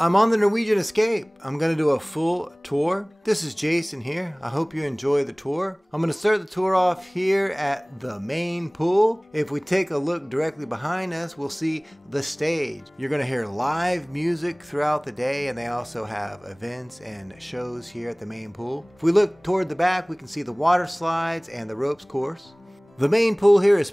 I'm on the Norwegian Escape. I'm gonna do a full tour. This is Jason here. I hope you enjoy the tour. I'm gonna start the tour off here at the main pool. If we take a look directly behind us, we'll see the stage. You're gonna hear live music throughout the day and they also have events and shows here at the main pool. If we look toward the back, we can see the water slides and the ropes course. The main pool here is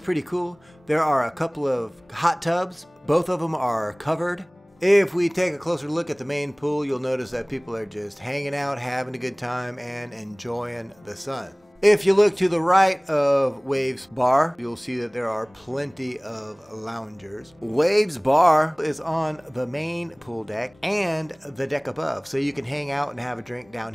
pretty cool. There are a couple of hot tubs. Both of them are covered. If we take a closer look at the main pool, you'll notice that people are just hanging out, having a good time, and enjoying the sun. If you look to the right of Waves Bar, you'll see that there are plenty of loungers. Waves Bar is on the main pool deck and the deck above, so you can hang out and have a drink down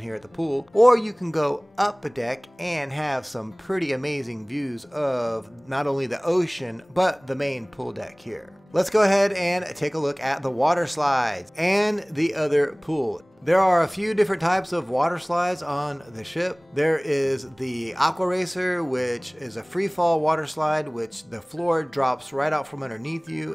here at the pool, or you can go up a deck and have some pretty amazing views of not only the ocean, but the main pool deck here. Let's go ahead and take a look at the water slides and the other pool. There are a few different types of water slides on the ship. There is the Aqua Racer, which is a free fall water slide, which the floor drops right out from underneath you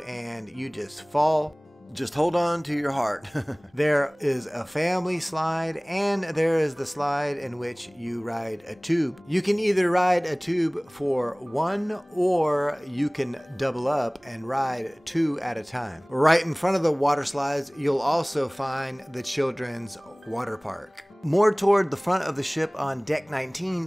and you just fall just hold on to your heart. there is a family slide and there is the slide in which you ride a tube. You can either ride a tube for one or you can double up and ride two at a time. Right in front of the water slides, you'll also find the children's water park. More toward the front of the ship on deck 19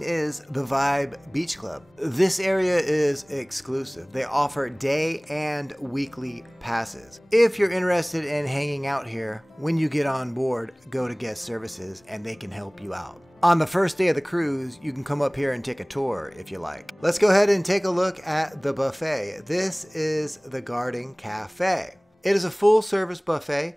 is the Vibe Beach Club. This area is exclusive. They offer day and weekly passes. If you're interested in hanging out here, when you get on board, go to guest services and they can help you out. On the first day of the cruise, you can come up here and take a tour if you like. Let's go ahead and take a look at the buffet. This is the Garden Cafe. It is a full service buffet,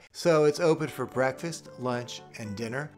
so it's open for breakfast, lunch, and dinner.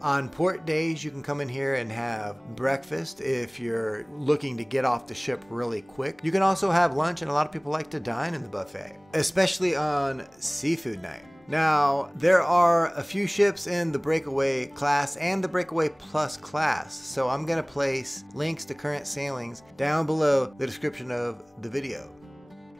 On port days, you can come in here and have breakfast if you're looking to get off the ship really quick. You can also have lunch, and a lot of people like to dine in the buffet, especially on seafood night. Now, there are a few ships in the Breakaway class and the Breakaway Plus class, so I'm going to place links to current sailings down below the description of the video.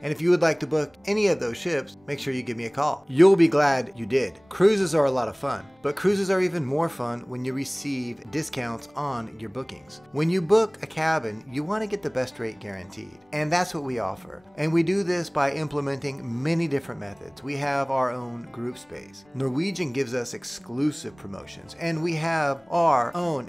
And if you would like to book any of those ships, make sure you give me a call. You'll be glad you did. Cruises are a lot of fun, but cruises are even more fun when you receive discounts on your bookings. When you book a cabin, you want to get the best rate guaranteed, and that's what we offer. And we do this by implementing many different methods. We have our own group space. Norwegian gives us exclusive promotions, and we have our own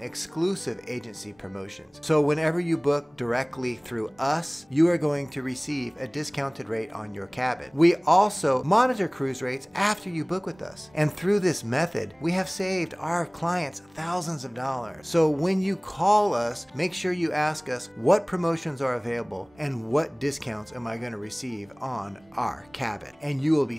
exclusive agency promotions. So whenever you book directly through us, you are going to receive a discount discounted rate on your cabin. We also monitor cruise rates after you book with us. And through this method, we have saved our clients thousands of dollars. So when you call us, make sure you ask us what promotions are available and what discounts am I going to receive on our cabin. And you will be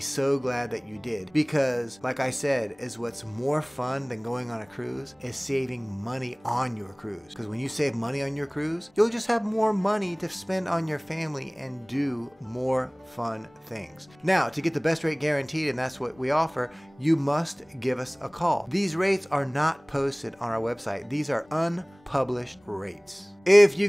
so glad that you did because like I said, is what's more fun than going on a cruise is saving money on your cruise. Because when you save money on your cruise, you'll just have more money to spend on your family and do more fun things. Now, to get the best rate guaranteed, and that's what we offer, you must give us a call. These rates are not posted on our website. These are unpublished rates. If you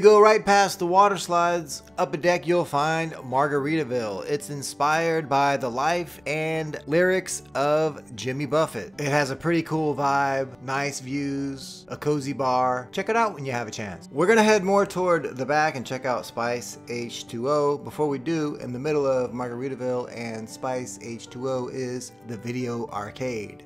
go right past the water slides, up a deck you'll find Margaritaville. It's inspired by the life and lyrics of Jimmy Buffett. It has a pretty cool vibe, nice views, a cozy bar. Check it out when you have a chance. We're gonna head more toward the back and check out Spice H2O. Before we do, in the middle of Margaritaville and Spice H2O is the video arcade.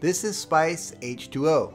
This is Spice H2O.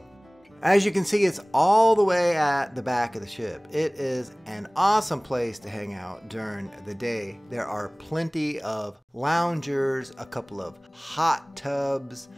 As you can see, it's all the way at the back of the ship. It is an awesome place to hang out during the day. There are plenty of loungers, a couple of hot tubs,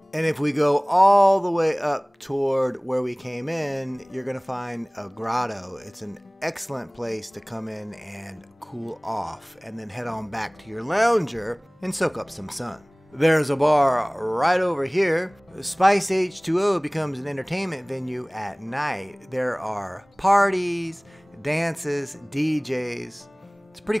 and if we go all the way up toward where we came in, you're gonna find a grotto. It's an excellent place to come in and cool off and then head on back to your lounger and soak up some sun. There's a bar right over here. Spice H2O becomes an entertainment venue at night. There are parties, dances, DJs. It's a pretty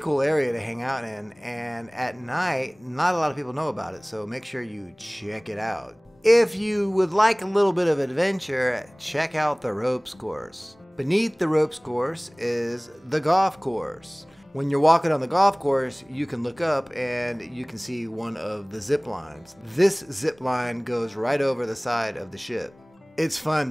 cool area to hang out in, and at night, not a lot of people know about it, so make sure you check it out. If you would like a little bit of adventure, check out the ropes course. Beneath the ropes course is the golf course. When you're walking on the golf course, you can look up and you can see one of the zip lines. This zip line goes right over the side of the ship. It's fun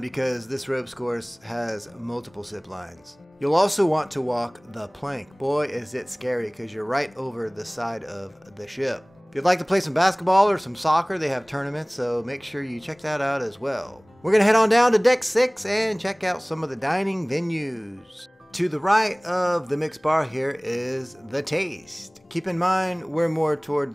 because this ropes course has multiple zip lines. You'll also want to walk the plank. Boy, is it scary because you're right over the side of the ship. If you'd like to play some basketball or some soccer, they have tournaments, so make sure you check that out as well. We're going to head on down to deck 6 and check out some of the dining venues. To the right of the mixed bar here is The Taste. Keep in mind, we're more toward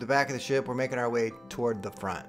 the back of the ship. We're making our way toward the front.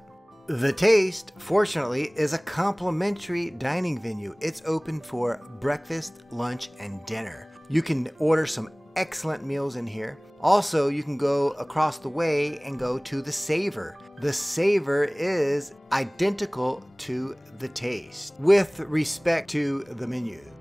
The Taste, fortunately, is a complimentary dining venue. It's open for breakfast, lunch, and dinner. You can order some excellent meals in here. Also, you can go across the way and go to the Savor. The Savor is identical to the Taste with respect to the menu.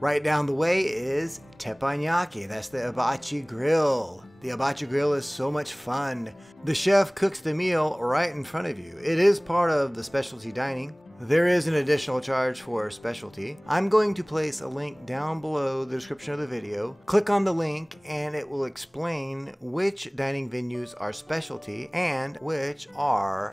Right down the way is Teppanyaki. That's the hibachi grill. The hibachi grill is so much fun. The chef cooks the meal right in front of you. It is part of the specialty dining. There is an additional charge for specialty. I'm going to place a link down below the description of the video. Click on the link and it will explain which dining venues are specialty and which are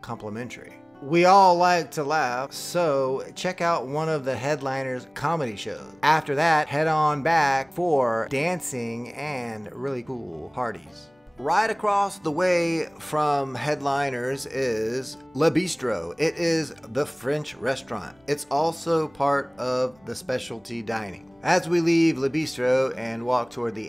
complimentary. We all like to laugh, so check out one of the headliners' comedy shows. After that, head on back for dancing and really cool parties. Right across the way from Headliners is Le Bistro. It is the French restaurant. It's also part of the specialty dining. As we leave Le Bistro and walk toward the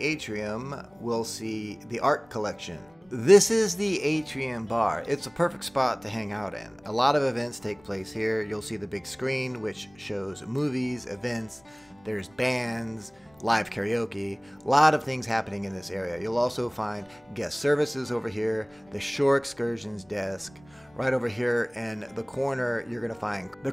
atrium, we'll see the art collection. This is the Atrium Bar. It's a perfect spot to hang out in. A lot of events take place here. You'll see the big screen, which shows movies, events, there's bands, live karaoke, a lot of things happening in this area. You'll also find guest services over here, the shore excursions desk, right over here in the corner you're going to find the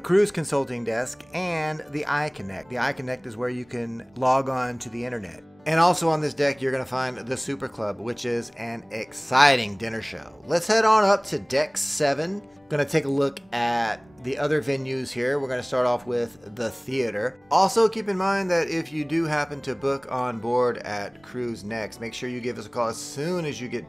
cruise consulting desk and the iConnect. The iConnect is where you can log on to the internet. And also on this deck, you're going to find the Super Club, which is an exciting dinner show. Let's head on up to deck 7. Going to take a look at the other venues here. We're going to start off with the theater. Also keep in mind that if you do happen to book on board at Cruise Next, make sure you give us a call as soon as you get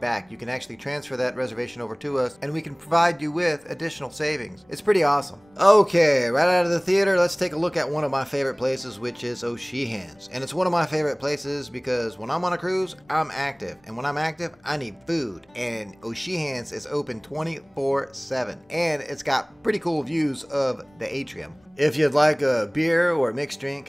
back. You can actually transfer that reservation over to us and we can provide you with additional savings. It's pretty awesome. Okay, right out of the theater, let's take a look at one of my favorite places, which is O'Sheehan's. And it's one of my favorite places because when I'm on a cruise, I'm active. And when I'm active, I need food. And O'Sheehan's is open 24 7. And it's got pretty cool views of the atrium. If you'd like a beer or a mixed drink,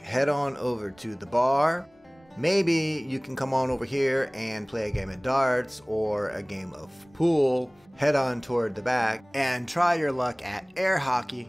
head on over to the bar. Maybe you can come on over here and play a game of darts or a game of pool. Head on toward the back and try your luck at air hockey.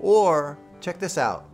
Or check this out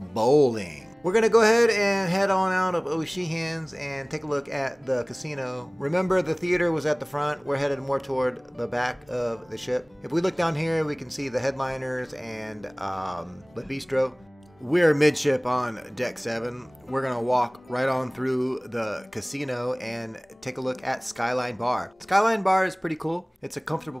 bowling. We're going to go ahead and head on out of O'Sheehan's and take a look at the casino. Remember, the theater was at the front. We're headed more toward the back of the ship. If we look down here, we can see the headliners and um, the bistro. We're midship on deck 7. We're to walk right on through the casino and take a look at Skyline Bar. Skyline Bar is pretty cool. It's a comfortable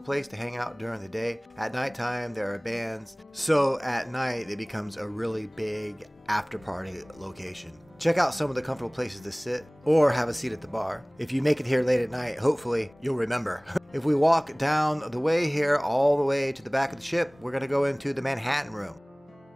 place to hang out during the day. At nighttime, there are bands. So at night, it becomes a really big after party location. Check out some of the comfortable places to sit or have a seat at the bar. If you make it here late at night, hopefully you'll remember. if we walk down the way here all the way to the back of the ship, we're going to go into the Manhattan room.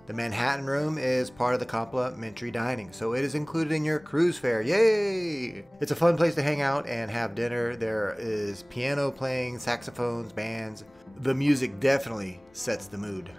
The Manhattan room is part of the complimentary dining, so it is included in your cruise fare. Yay! It's a fun place to hang out and have dinner. There is piano playing, saxophones, bands. The music definitely sets the mood.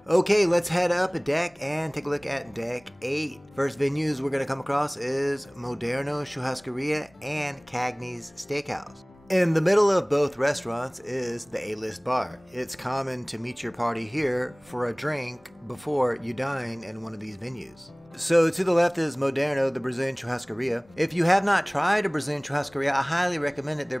Okay, let's head up a deck and take a look at deck 8. First venues we're going to come across is Moderno Churrascaria and Cagney's Steakhouse. In the middle of both restaurants is the A-list bar. It's common to meet your party here for a drink before you dine in one of these venues. So to the left is Moderno, the Brazilian churrascaria. If you have not tried a Brazilian churrascaria, I highly recommend it. They're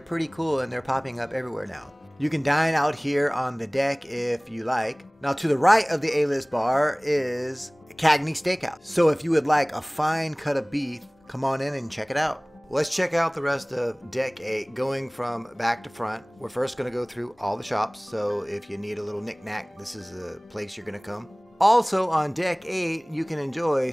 pretty cool and they're popping up everywhere now. You can dine out here on the deck if you like. Now to the right of the A-list bar is Cagney Steakhouse. So if you would like a fine cut of beef, come on in and check it out. Let's check out the rest of deck 8 going from back to front. We're first going to go through all the shops, so if you need a little knickknack, this is the place you're going to come. Also on deck 8, you can enjoy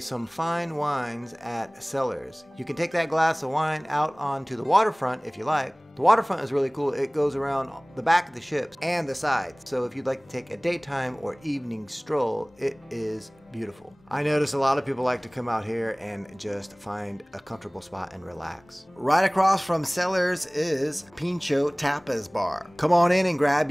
some fine wines at Cellars. You can take that glass of wine out onto the waterfront if you like. The waterfront is really cool. It goes around the back of the ships and the sides. So if you'd like to take a daytime or evening stroll, it is beautiful. I notice a lot of people like to come out here and just find a comfortable spot and relax. Right across from Cellars is Pincho Tapas Bar. Come on in and grab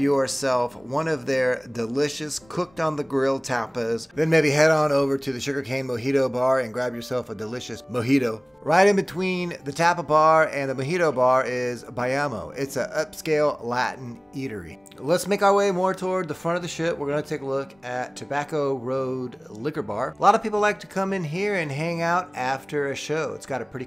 yourself one of their delicious cooked on the grill tapas. Then maybe head on over to the Sugarcane Mojito Bar and grab yourself a delicious mojito. Right in between the Tapa Bar and the Mojito Bar is Bayamo. It's an upscale Latin eatery. Let's make our way more toward the front of the ship. We're going to take a look at Tobacco Road Liquor Bar. A lot of people like to come in here and hang out after a show. It's got a pretty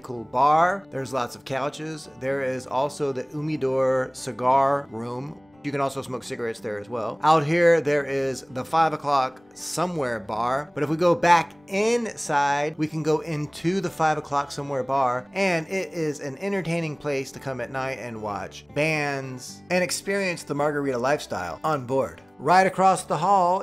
cool bar. There's lots of couches. There is also the Humidor cigar room you can also smoke cigarettes there as well. Out here, there is the 5 o'clock somewhere bar. But if we go back inside, we can go into the 5 o'clock somewhere bar. And it is an entertaining place to come at night and watch bands and experience the margarita lifestyle on board. Right across the hall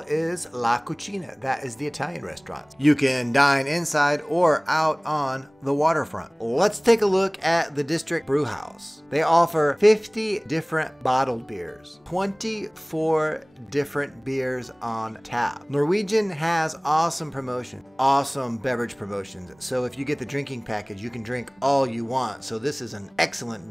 is La Cucina. That is the Italian restaurant. You can dine inside or out on the waterfront. Let's take a look at the District Brew House. They offer 50 different bottled beers, 24 different beers on tap. Norwegian has awesome promotion, awesome beverage promotions. So if you get the drinking package, you can drink all you want. So this is an excellent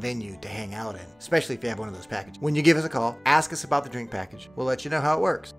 venue to hang out in, especially if you have one of those packages. When you give us a call, ask us about the drink package. We'll let you know how it works.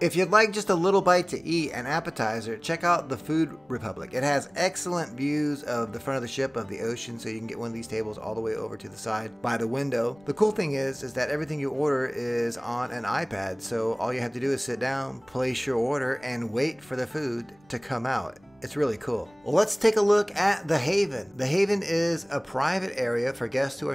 If you'd like just a little bite to eat, an appetizer, check out the Food Republic. It has excellent views of the front of the ship, of the ocean, so you can get one of these tables all the way over to the side by the window. The cool thing is, is that everything you order is on an iPad, so all you have to do is sit down, place your order, and wait for the food to come out. It's really cool. Well, let's take a look at the Haven. The Haven is a private area for guests who are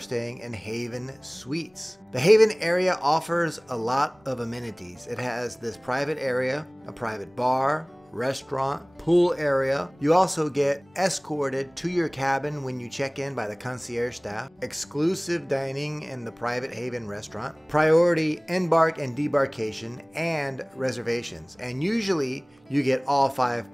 staying in Haven Suites. The Haven area offers a lot of amenities. It has this private area, a private bar, restaurant, pool area. You also get escorted to your cabin when you check in by the concierge staff, exclusive dining in the private Haven restaurant, priority embark and debarkation, and reservations. And usually you get all five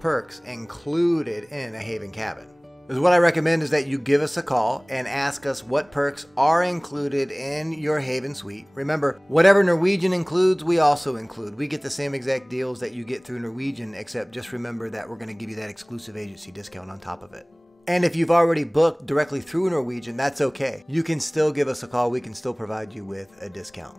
perks included in a Haven cabin is what I recommend is that you give us a call and ask us what perks are included in your Haven suite. Remember, whatever Norwegian includes, we also include. We get the same exact deals that you get through Norwegian, except just remember that we're going to give you that exclusive agency discount on top of it. And if you've already booked directly through Norwegian, that's okay. You can still give us a call. We can still provide you with a discount.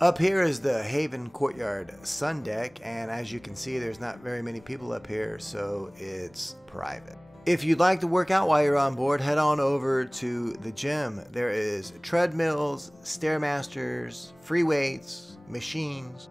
Up here is the Haven Courtyard Sun Deck, and as you can see, there's not very many people up here, so it's private. If you'd like to work out while you're on board, head on over to the gym. There is treadmills, stairmasters, free weights, machines.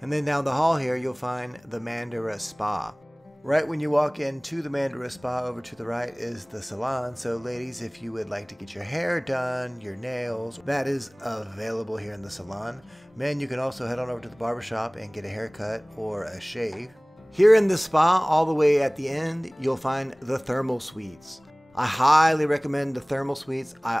And then down the hall here, you'll find the Mandara Spa. Right when you walk into the Mandara Spa, over to the right is the salon. So ladies, if you would like to get your hair done, your nails, that is available here in the salon. Men, you can also head on over to the barbershop and get a haircut or a shave. Here in the spa, all the way at the end, you'll find the thermal suites. I highly recommend the thermal suites. I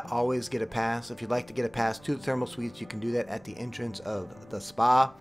always get a pass. If you'd like to get a pass to the thermal suites, you can do that at the entrance of the spa.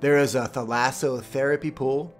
There is a thalassotherapy pool.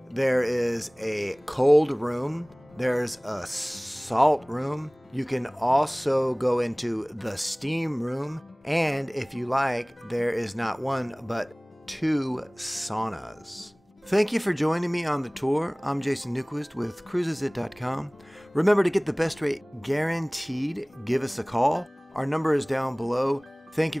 There is a cold room. There's a salt room. You can also go into the steam room. And if you like, there is not one, but two saunas. Thank you for joining me on the tour. I'm Jason Newquist with cruisesit.com. Remember to get the best rate guaranteed, give us a call. Our number is down below. Thank you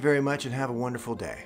very much and have a wonderful day.